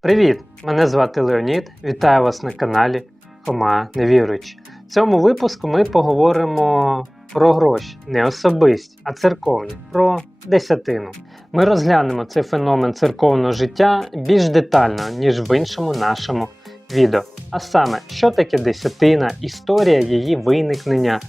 Привіт! Мене звати Леонід. Вітаю вас на каналі Хома Невіруючий. В цьому випуску ми поговоримо про гроші, не особисті, а церковні, про десятину. Ми розглянемо цей феномен церковного життя більш детально, ніж в іншому нашому відео. А саме, що таке десятина, історія її виникнення,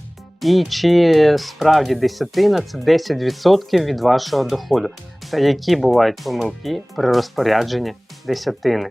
і чи справді десятина це 10% від вашого доходу, та які бувають помилки при розпорядженні десятини.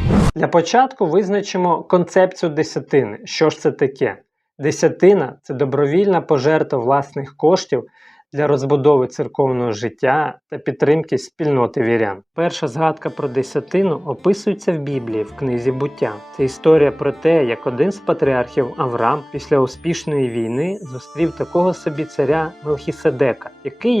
Для початку визначимо концепцію десятини. Що ж це таке? Десятина це добровільна пожертва власних коштів для розбудови церковного життя та підтримки спільноти вірян. Перша згадка про десятину описується в Біблії в книзі буття. Це історія про те, як один з патріархів Авраам після успішної війни зустрів такого собі царя Мелхіседека, який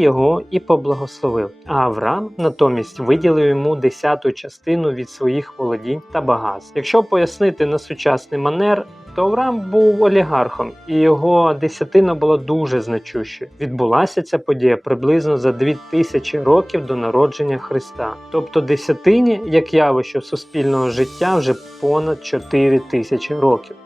його і поблагословив. А Авраам натомість виділив йому десяту частину від своїх володінь та багатств. Якщо пояснити на сучасний манер, то Авраам був олігархом, і його десятина була дуже значущою. Відбулася ця подія приблизно за 2000 років до народження Христа. Тобто десятині, як явище суспільного життя, вже понад 4 тисячі років.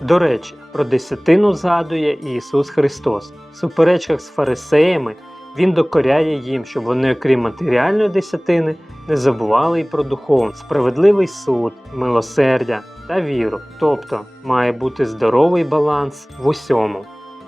До речі, про десятину згадує Ісус Христос. В суперечках з фарисеями він докоряє їм, щоб вони, окрім матеріальної десятини, не забували і про духовну, справедливий суд, милосердя та віру. Тобто має бути здоровий баланс в усьому.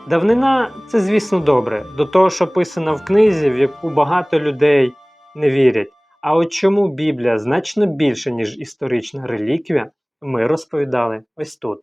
Давнина це, звісно, добре, до того, що писано в книзі, в яку багато людей не вірять. А от чому Біблія значно більше, ніж історична реліквія, ми розповідали ось тут.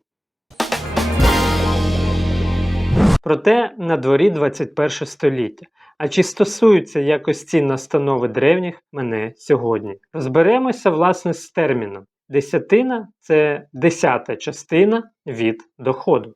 Проте на дворі 21 століття. А чи стосуються якось ці настанови древніх мене сьогодні? Розберемося власне з терміном. Десятина це десята частина від доходу.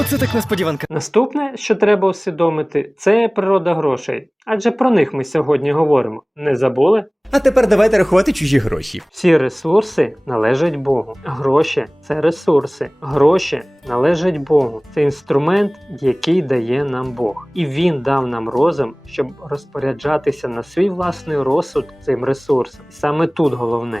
Оце так несподіванка. Наступне, що треба усвідомити, це природа грошей. Адже про них ми сьогодні говоримо. Не забули? А тепер давайте рахувати чужі гроші. Всі ресурси належать Богу. Гроші це ресурси. Гроші належать Богу. Це інструмент, який дає нам Бог. І Він дав нам розум, щоб розпоряджатися на свій власний розсуд цим ресурсом. І саме тут головне: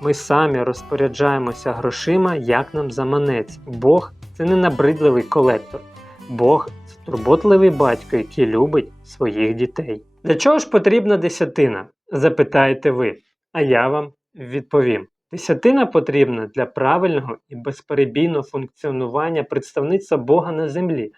ми самі розпоряджаємося грошима, як нам заманеться. Бог це не набридливий колектор. Бог це турботливий батько, який любить своїх дітей. Для чого ж потрібна десятина? Запитаєте ви, а я вам відповім. Десятина потрібна для правильного і безперебійного функціонування представництва Бога на землі,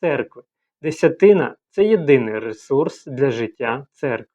церкви. Десятина це єдиний ресурс для життя церкви.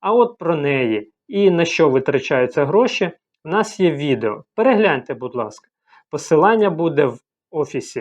А от про неї і на що витрачаються гроші, у нас є відео. Перегляньте, будь ласка. Посилання буде в офісі.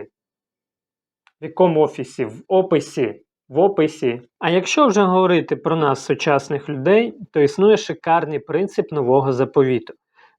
В якому офісі? В описі. В описі. А якщо вже говорити про нас, сучасних людей, то існує шикарний принцип нового заповіту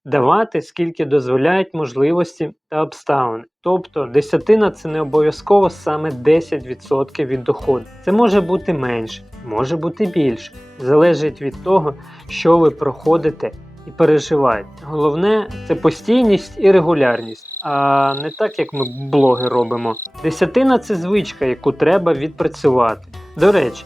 давати, скільки дозволяють можливості та обставини. Тобто десятина це не обов'язково саме 10% від доходу. Це може бути менше, може бути більше. Залежить від того, що ви проходите і переживаєте. Головне це постійність і регулярність, а не так, як ми блоги робимо. Десятина це звичка, яку треба відпрацювати. До речі,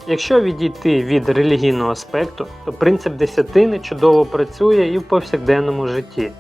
якщо відійти від релігійного аспекту, то принцип десятини чудово працює і в повсякденному житті.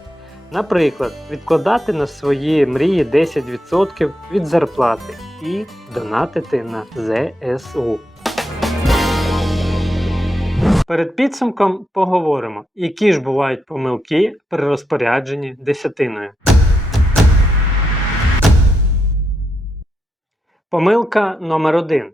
Наприклад, відкладати на свої мрії 10% від зарплати і донатити на ЗСУ. Перед підсумком поговоримо, які ж бувають помилки при розпорядженні десятиною. Помилка номер 1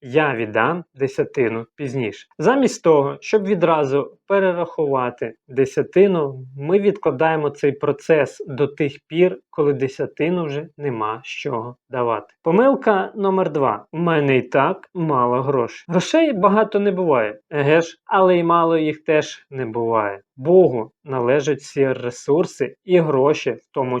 Я віддам десятину пізніше. Замість того, щоб відразу перерахувати десятину, ми відкладаємо цей процес до тих пір, коли десятину вже нема з чого давати. Помилка номер 2 У мене і так мало грошей. Грошей багато не буває, еге ж, але й мало їх теж не буває. Богу належать всі ресурси і гроші в тому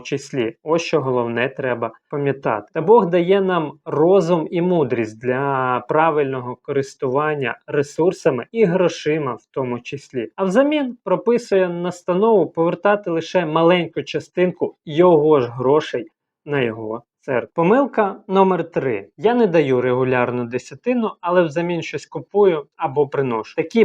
числі. Ось що головне треба пам'ятати. Та Бог дає нам розум і мудрість для правильного користування ресурсами і грошима в тому числі. А взамін прописує настанову повертати лише маленьку частинку його ж грошей на його церкву. Помилка номер 3. Я не даю регулярну десятину, але взамін щось купую або приношу. Такі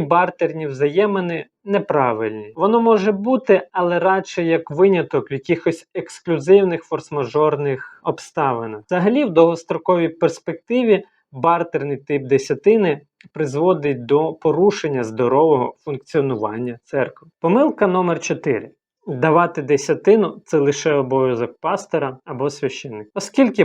бартерні взаємини неправильні. Воно може бути, але радше як виняток в якихось ексклюзивних форс-мажорних обставинах. Взагалі, в довгостроковій перспективі бартерний тип десятини призводить до порушення здорового функціонування церкви. Помилка номер 4. Давати десятину це лише обов'язок пастора або священника. Оскільки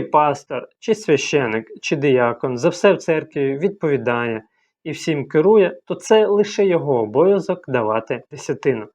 пастор, чи священик, чи диякон за все в церкві відповідає і всім керує, то це лише його обов'язок давати десятину.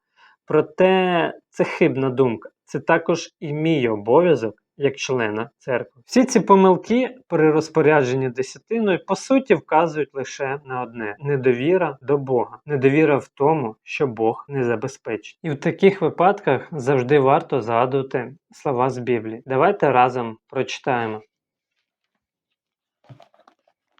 Проте це хибна думка. Це також і мій обов'язок як члена церкви. Всі ці помилки при розпорядженні десятиною по суті вказують лише на одне: недовіра до Бога, недовіра в тому, що Бог не забезпечить. І в таких випадках завжди варто згадувати слова з Біблії. Давайте разом прочитаємо.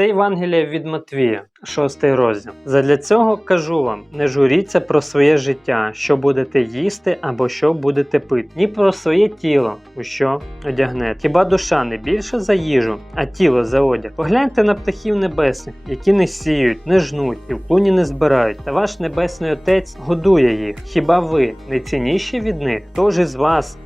Це Євангеліє від Матвія, 6 розділ. Задля цього кажу вам: не журіться про своє життя, що будете їсти або що будете пити, ні про своє тіло, у що одягнете. Хіба душа не більше за їжу, а тіло за одяг? Погляньте на птахів небесних, які не сіють, не жнуть і в клуні не збирають. Та ваш небесний отець годує їх. Хіба ви не цінніші від них? Хто ж із вас,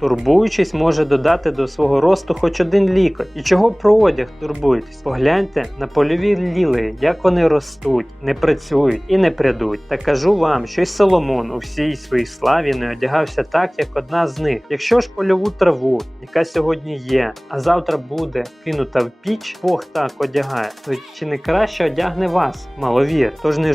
турбуючись, може додати до свого росту хоч один лікоть? І чого про одяг турбуєтесь? Погляньте на польові лілії, як вони ростуть, не працюють і не прядуть. Та кажу вам, що й Соломон у всій своїй славі не одягався так, як одна з них. Якщо ж польову траву, яка сьогодні є, а завтра буде кинута в піч, Бог так одягає, то чи не краще одягне вас, маловір? Тож не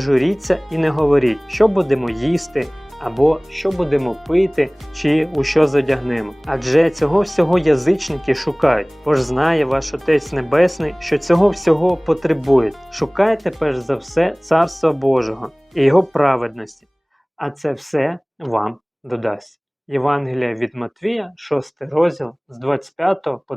журіться і не говоріть, що будемо їсти. Або що будемо пити, чи у що задягнемо. Адже цього всього язичники шукають, бо ж знає ваш Отець Небесний, що цього всього потребують. Шукайте перш за все Царства Божого і Його праведності, а це все вам додасть. Євангелія від Матвія, 6 розділ з 25 по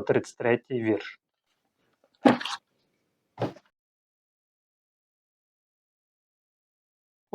33 вірш.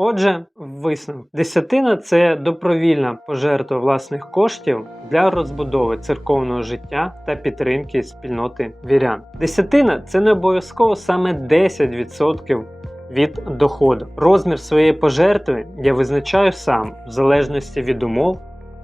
Отже, висновок. Десятина це добровільна пожертва власних коштів для розбудови церковного життя та підтримки спільноти вірян. Десятина це не обов'язково саме 10% від доходу. Розмір своєї пожертви я визначаю сам в залежності від умов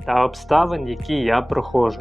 та обставин, які я проходжу.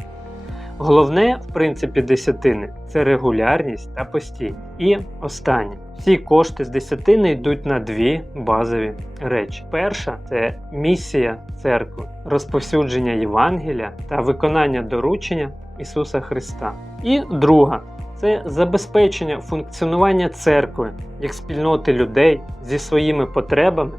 Головне, в принципі, десятини це регулярність та постійність. І останнє. Всі кошти з десятини йдуть на дві базові речі. Перша це місія церкви, розповсюдження Євангелія та виконання доручення Ісуса Христа. І друга це забезпечення функціонування церкви як спільноти людей зі своїми потребами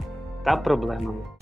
та проблемами.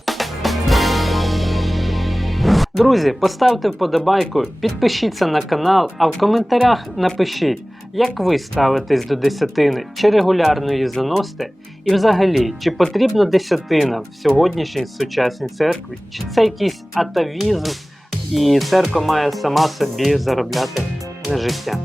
Друзі, поставте вподобайку, підпишіться на канал, а в коментарях напишіть, як ви ставитесь до десятини, чи регулярно її заносите, і взагалі, чи потрібна десятина в сьогоднішній сучасній церкві, чи це якийсь атавізм, і церква має сама собі заробляти на життя.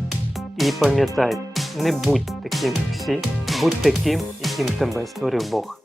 І пам'ятайте, не будь таким всі, будь таким, яким тебе створив Бог.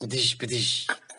ブディシュブディシュ。